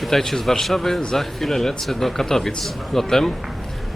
Witajcie z Warszawy. Za chwilę lecę do Katowic lotem.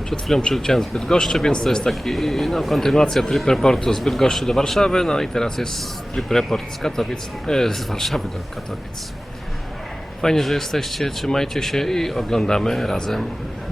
Przed chwilą przyleciałem z Bydgoszczy, więc to jest taki no, kontynuacja trip reportu z Bydgoszczy do Warszawy. No i teraz jest trip report z Katowic, e, z Warszawy do Katowic. Fajnie, że jesteście, trzymajcie się i oglądamy razem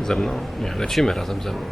ze mną. Nie, lecimy razem ze mną.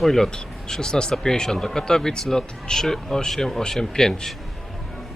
Mój lot 16.50 do Katowic, lot 3885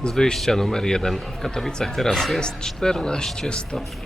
z wyjścia numer 1. W Katowicach teraz jest 14 stopni.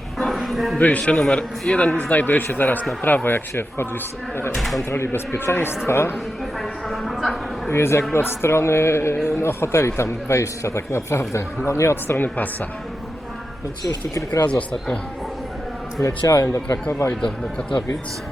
Wyjście numer 1 znajduje się zaraz na prawo, jak się wchodzi z e, kontroli bezpieczeństwa. Jest jakby od strony e, no, hoteli tam wejścia tak naprawdę, no nie od strony pasa. Więc już tu kilka razy ostatnio leciałem do Krakowa i do, do Katowic.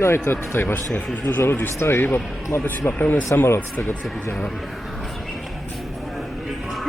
No i to tutaj właśnie już dużo ludzi stoi, bo ma być chyba pełny samolot z tego co widziałem.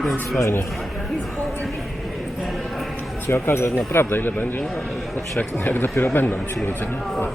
Więc fajnie. Się okaże że naprawdę ile będzie, no ale jak, jak dopiero będą ci ludzie. No.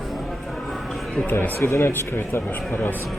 Tutaj jest jedyneczka i tam już parę osób.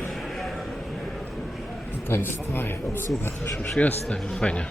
Tutaj stoi, obsługa też już jest, także fajnie.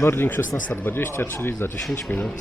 Boarding 16.20, czyli za 10 minut.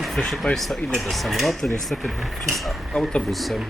I proszę Państwa, idę do samolotu, niestety przez autobusem.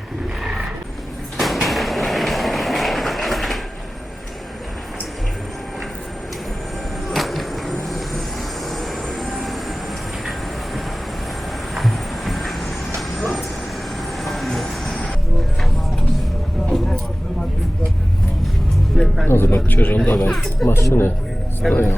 Zobaczcie, rządowe maszyny stoją.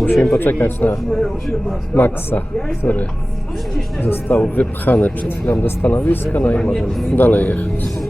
Musimy poczekać na Maxa, który został wypchany przed chwilą do stanowiska, no i możemy dalej jechać.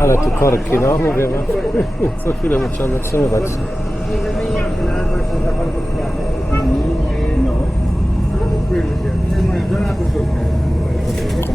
Ale tu korki, no mówię, no. co chwilę mu trzeba zatrzymywać.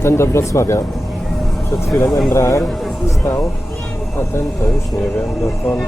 Ten do Wrocławia. Przed chwilą Embraer stał, a ten to już nie wiem dokąd.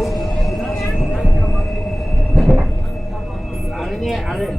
Ale nie, ale... Nie,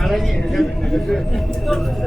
ale nie, żeby, żeby,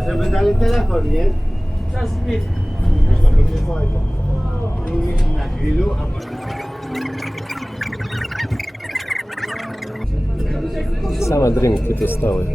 żeby dali telefon, nie? Czas mieć. Same drinki tu stały.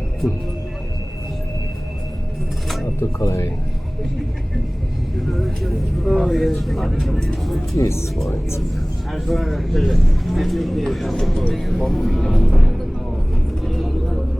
A tu kolejny. I słońce.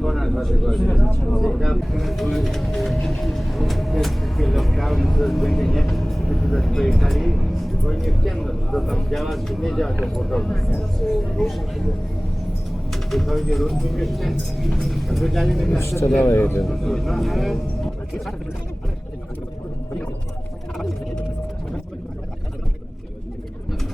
Ponad dwa tygodnie. Takie lockdowny, coraz będzie, nie? My tutaj pojechali, zupełnie w ciemno, czy to tam działa, czy nie działa to podobne, nie? Zupełnie równie jeszcze. Wydali mi na Jeszcze dalej jedziemy. No,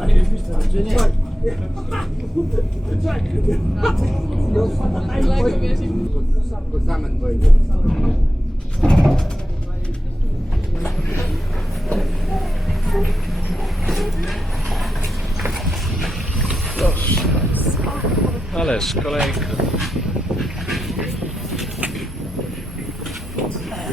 ale... Czy nie? To zamęt wejdzie. Ależ kolejka.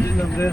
Dzień dobry.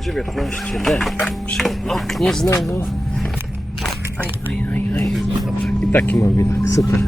19D. Przy oknie znowu. Aj, aj, aj, aj. Dobra, i taki mam widok. Super.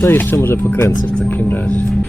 To jeszcze może pokręcę w takim razie.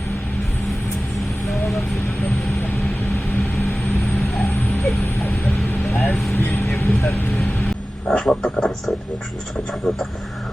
Nasz lot do Katowic to jedynie 35 minut.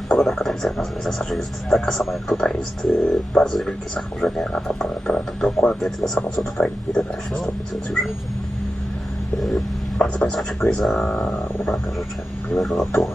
Pogoda w Katowicach na w zasadzie jest taka sama jak tutaj. Jest y, bardzo niewielkie zachmurzenie, a temperatura to dokładnie tyle samo co tutaj, 11 stopni Celsjusza. Y, bardzo Państwu dziękuję za uwagę, życzę miłego lotu.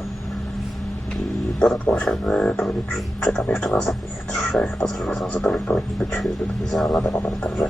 I dodatkowo chciałbym powiedzieć, że czekam jeszcze na ostatnich trzech pasażerów tranzytowych. Powinni być zbytni za lada moment, także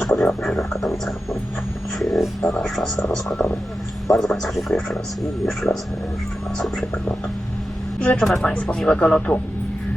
spodziewamy się, że w Katowicach powinniśmy być na nasz czas rozkładowy. Bardzo Państwu dziękuję jeszcze raz i jeszcze raz e, życzę Państwu przyjemnego lotu. Życzymy Państwu miłego lotu.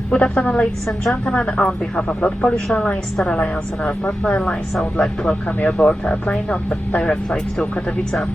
Good afternoon, ladies and gentlemen. On behalf of Lot Polish Airlines, Star Alliance and our partner airlines, I would like to welcome you aboard a plane on the direct flight to Katowice.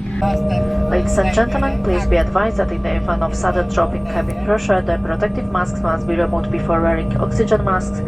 Ladies and gentlemen, please be advised that in the event of sudden drop in cabin pressure, the protective masks must be removed before wearing oxygen masks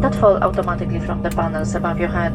that fall automatically from the panels above your head.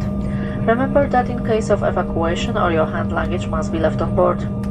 Remember that in case of evacuation, all your hand luggage must be left on board.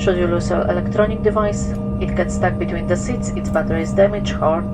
Should you lose your electronic device, it gets stuck between the seats, its battery is damaged, hurt,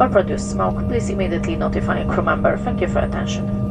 or produce smoke, please immediately notify a crew member. Thank you for attention.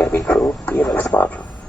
Jeremy Group, Piano Smart.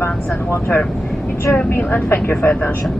Vans and water. Enjoy your meal and thank you for attention.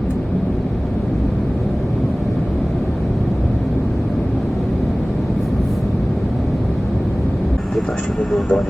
Do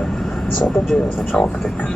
co będzie oznaczało, tak jak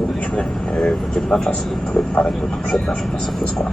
mówiliśmy, e, na czas, parę minut przed naszym następnym rozkładem.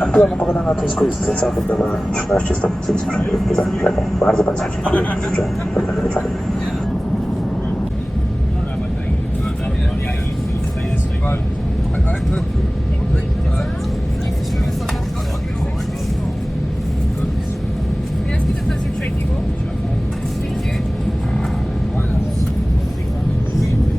Aktualna pogoda na Tuńsku jest cała wygląda 13 stopni Celsjusza, chwilę. Bardzo Państwu dziękuję i życzę dobrego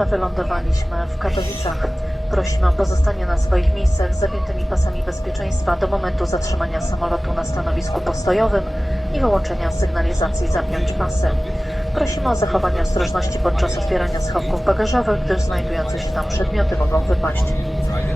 Państwa, wylądowaliśmy w Katowicach. Prosimy o pozostanie na swoich miejscach z zapiętymi pasami bezpieczeństwa do momentu zatrzymania samolotu na stanowisku postojowym i wyłączenia sygnalizacji zapiąć pasy. Prosimy o zachowanie ostrożności podczas otwierania schowków bagażowych, gdyż znajdujące się tam przedmioty mogą wypaść.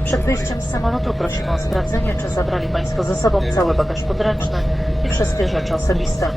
Przed wyjściem z samolotu prosimy o sprawdzenie, czy zabrali Państwo ze sobą cały bagaż podręczny i wszystkie rzeczy osobiste.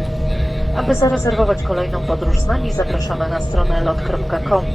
Aby zarezerwować kolejną podróż z nami, zapraszamy na stronę lot.com.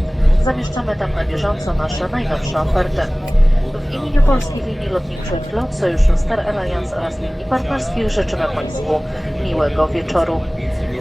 Zamieszczamy tam na bieżąco nasze najnowsze oferty. W imieniu Polskiej Linii Lotniczych LOT, Sojuszu Star Alliance oraz linii partnerskich życzymy Państwu miłego wieczoru.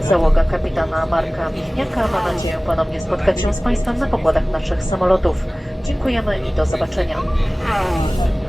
Załoga kapitana Marka Michniaka ma nadzieję ponownie spotkać się z Państwem na pokładach naszych samolotów. Dziękujemy i do zobaczenia.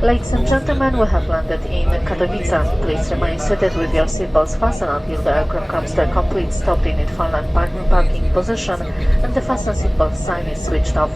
Ladies and gentlemen, we have landed in Katowice. Please remain seated with your seatbelts fastened until the aircraft comes to a complete stop in its final parking, parking position and the fasten seatbelt sign is switched off.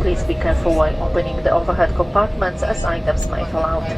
Please be careful while opening the overhead compartments as items may fall out.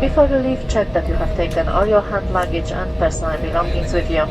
Before you leave, check that you have taken all your hand luggage and personal belongings with you.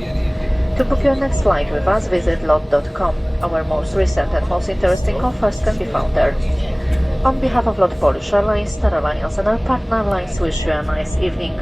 To book your next flight with us, visit lot.com. Our most recent and most interesting offers can be found there. On behalf of LOT Polish Airlines, Star Alliance and our partner airlines wish you a nice evening.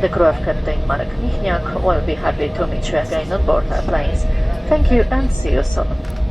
The crew of Captain Marek Michniak will be happy to meet you again on board our planes. Thank you and see you soon.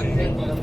Kind of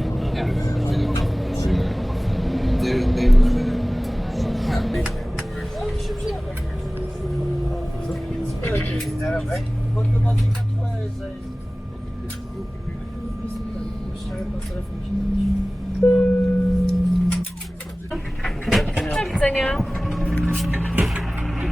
Do widzenia.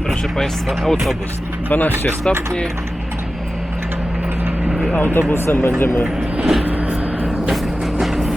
Proszę Państwa, autobus 12 stopni. Autobusem będziemy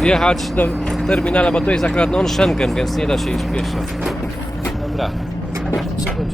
jechać do terminala, bo to jest akurat non-Schengen, więc nie da się iść pieszo. Dobra,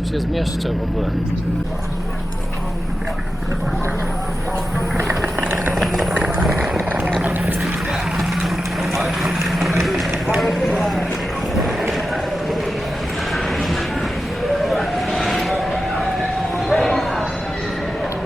czy się zmieszczę w ogóle?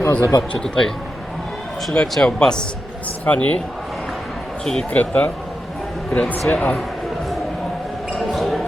No zobaczcie tutaj przyleciał bas z Hani, czyli Kreta, Grecja, a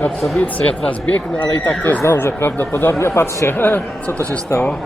Katowice, ja teraz biegnę, ale i tak nie zdążę prawdopodobnie. Patrzcie, e, co to się stało?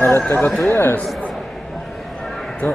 Ale tego tu jest. To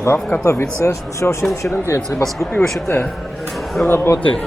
dwa w Katowice, 3879, chyba skupiły się te. Pełno było tych.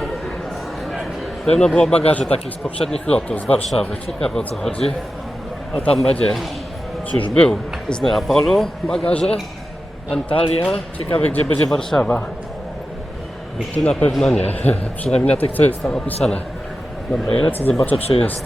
Pełno było bagaży takich z poprzednich lotów z Warszawy. Ciekawe o co chodzi. O tam będzie, czy już był z Neapolu bagaże, Antalya. Ciekawe gdzie będzie Warszawa. Bo tu na pewno nie. Przynajmniej na tych, co jest tam opisane. Dobra, ja lecę, zobaczę czy jest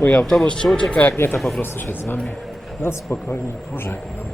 mój autobus, czy ucieka, jak nie to po prostu się z wami. No spokojnie, pożegnam.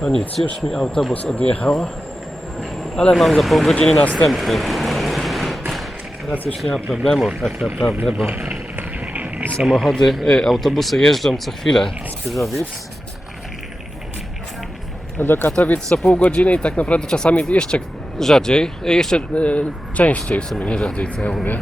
No nic, już mi autobus odjechał, ale mam za pół godziny następny. Teraz już nie ma problemu tak naprawdę, bo samochody, y, autobusy jeżdżą co chwilę z Pyżowic do Katowic co pół godziny i tak naprawdę czasami jeszcze rzadziej, jeszcze y, częściej w sumie, nie rzadziej co ja mówię.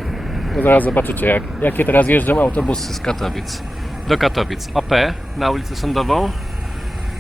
No zaraz zobaczycie jak, jakie teraz jeżdżą autobusy z Katowic do Katowic. AP na ulicę Sądową.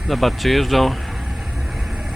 Zobaczcie, jeżdżą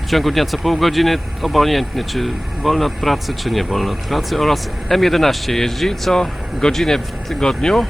w ciągu dnia co pół godziny, obojętnie czy wolny od pracy, czy nie wolny od pracy oraz M11 jeździ co godzinę w tygodniu,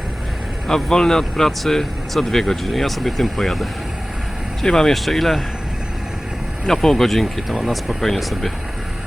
a wolny od pracy co dwie godziny. Ja sobie tym pojadę. Czyli mam jeszcze ile? No pół godzinki, to na spokojnie sobie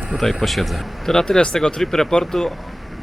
tutaj posiedzę. To na tyle z tego trip reportu.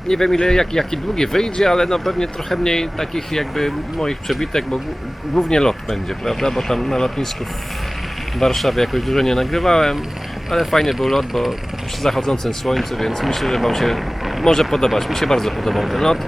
Nie wiem ile, jak, jaki długi wyjdzie, ale no pewnie trochę mniej takich jakby moich przebitek, bo gł- głównie lot będzie, prawda? Bo tam na lotnisku w Warszawie jakoś dużo nie nagrywałem, ale fajny był lot, bo przy zachodzącym słońcu, więc myślę, że Wam się może podobać. Mi się bardzo podobał ten lot.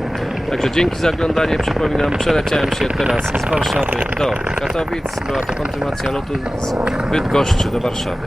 Także dzięki za oglądanie. Przypominam, przeleciałem się teraz z Warszawy do Katowic. Była to kontynuacja lotu z Bydgoszczy do Warszawy.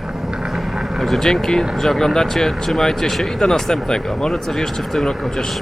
Także dzięki, że oglądacie, trzymajcie się i do następnego. Może coś jeszcze w tym roku, chociaż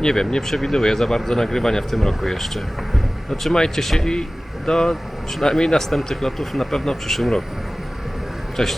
nie wiem, nie przewiduję za bardzo nagrywania w tym roku jeszcze. No trzymajcie się i do przynajmniej następnych lotów na pewno w przyszłym roku. Cześć.